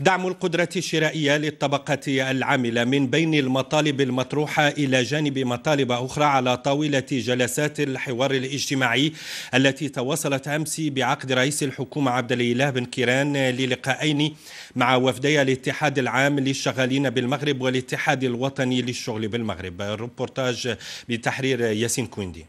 دعم القدرة الشرائية للطبقة العاملة من بين المطالب المطروحة إلى جانب مطالب أخرى على طاولة جلسات الحوار الاجتماعي التي تواصلت أمس بعقد رئيس الحكومة عبد الإله بن كيران للقاءين مع وفدي الاتحاد العام للشغالين بالمغرب والاتحاد الوطني للشغل بالمغرب. الروبورتاج بتحرير ياسين كويندي.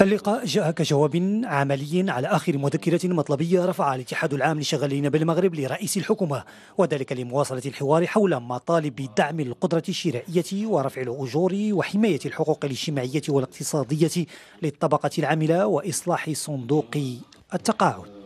اللقاء جاء كجواب عملي على آخر مذكرة مطلبية رفعها الاتحاد العام للشغالين بالمغرب لرئيس الحكومة وذلك لمواصلة الحوار حول مطالب دعم القدرة الشرائية ورفع الأجور وحماية الحقوق الاجتماعية والاقتصادية للطبقة العاملة وإصلاح صندوق التقاعد.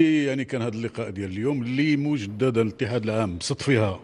يعني كان هذا اللقاء ديال اليوم اللي مجددا الاتحاد العام فيها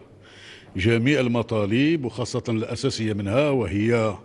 جميع المطالب وخاصة الأساسية منها وهي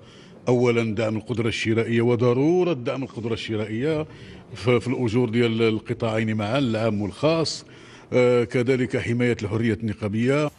أولا دعم القدرة الشرائية وضرورة دعم القدرة الشرائية في الأجور ديال القطاعين معا العام والخاص. آه، كذلك حماية الحرية النقابية.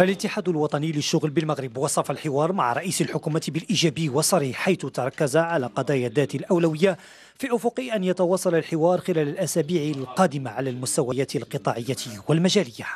الاتحاد الوطني للشغل بالمغرب وصف الحوار مع رئيس الحكومة بالإيجابي والصريح حيث تركز على قضايا ذات الأولوية في أفق أن يتواصل الحوار خلال الأسابيع القادمة على المستويات القطاعية والمجالية.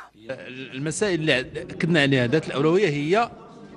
المسائل اللي أكدنا عليها ذات الأولوية هي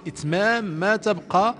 إتمام ما تبقى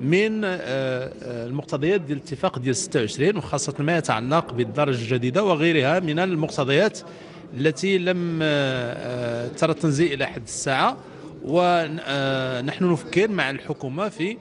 من آه، آه، المقتضيات ديال الاتفاق ديال 26 وخاصة ما يتعلق بالدرجة الجديدة وغيرها من المقتضيات التي لم آه، ترى التنزيل إلى حد الساعة. ونحن نفكر مع الحكومة في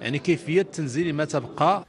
يعني كيفية تنزيل ما تبقى.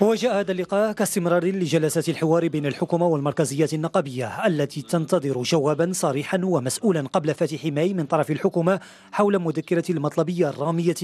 وجاء هذا اللقاء كاستمرار لجلسات الحوار بين الحكومة والمركزيات النقابية التي تنتظر جوابا صريحا ومسؤولا قبل فتح ماي من طرف الحكومة حول مذكرة المطلبية الرامية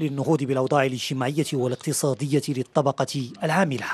للنهوض بالأوضاع الاجتماعية والاقتصادية للطبقة العاملة.